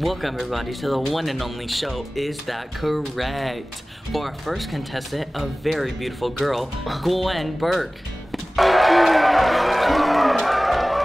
Welcome everybody to the one and only show, Is That Correct? For our first contestant, a very beautiful girl, Gwen Burke.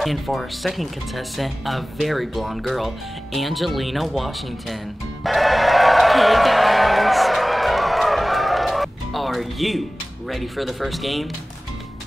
And for our second contestant, a very blonde girl, Angelina Washington. Hey guys. Are you ready for the first game?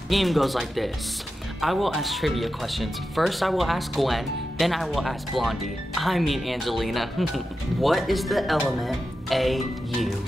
Game goes like this. I will ask trivia questions. First I will ask Gwen, then I will ask Blondie. I mean Angelina. what is the element AU?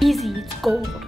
Easy, it's gold.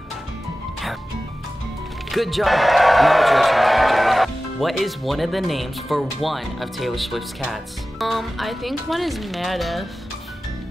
Good job. Now it's your turn, Angelina. What is one of the names for one of Taylor Swift's cats? Um, I think one is Meredith.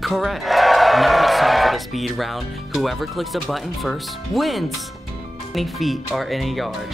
Correct. Now it's time for the speed round. Whoever clicks the button first wins. How many feet are in a yard?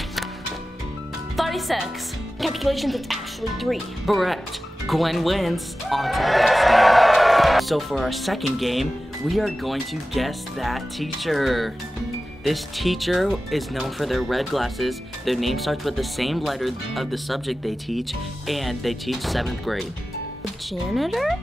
36. Calculations, it's actually three. Correct. Gwen wins. On to the next game. So for our second game, we are going to guess that teacher. This teacher is known for their red glasses. Their name starts with the same letter of the subject they teach, and they teach seventh grade. Janitor?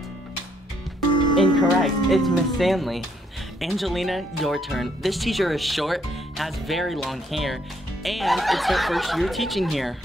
Incorrect. It's Miss Stanley. Angelina, your turn. This teacher is short, has very long hair, and it's her first year teaching here.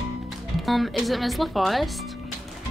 Um, is it Miss LaForest?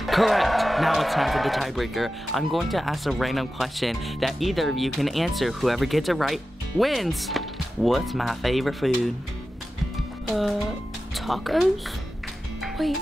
Correct. Now it's time for the tiebreaker. I'm going to ask a random question that either of you can answer. Whoever gets it right wins. What's my favorite food? Uh, tacos? Wait,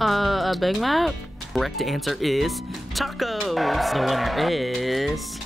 Uh, a Big Mac? Correct answer is tacos. The winner is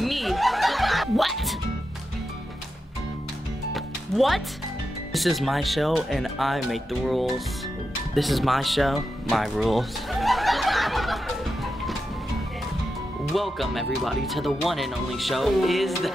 me. What? What? This is my show and I make the rules. This is my show, my rules. Welcome everybody to the one and only show is the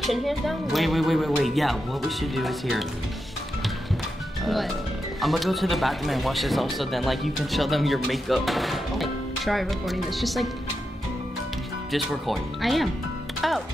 Chin hands down? Wait, wait, wait, wait, wait. Yeah, what we should do is here. What? Uh, I'm gonna go to the bathroom and wash this off so then like you can show them your makeup. Try recording this. Just like Just record. I am. Oh.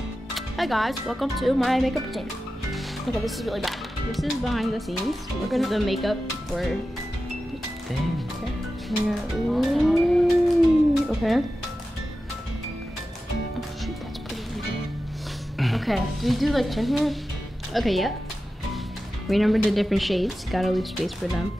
Hi guys, welcome to my makeup routine. Okay, this is really bad. This is behind the scenes. We're gonna the makeup for. Dang. Ooh, okay. Oh shoot, that's pretty easy. Okay, do we do like chin hair? Okay, yep. Remember the different shades. Gotta leave space for them.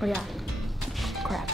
Oh yeah. Crap.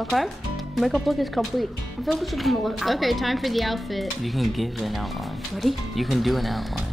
Okay. Makeup look is complete. I feel like we should do a. Okay, time for the outfit. You can give an outline. Ready? You can do an outline.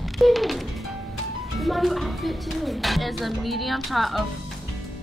My new outfit too. Is a medium shot of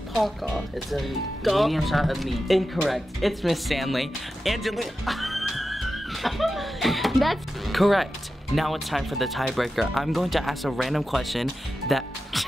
parka. It's a Duh. medium shot of me. Incorrect. It's Miss Stanley. Angelina. That's Correct. Now it's time for the tiebreaker. I'm going to ask a random question that.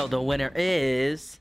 oh, the winner is.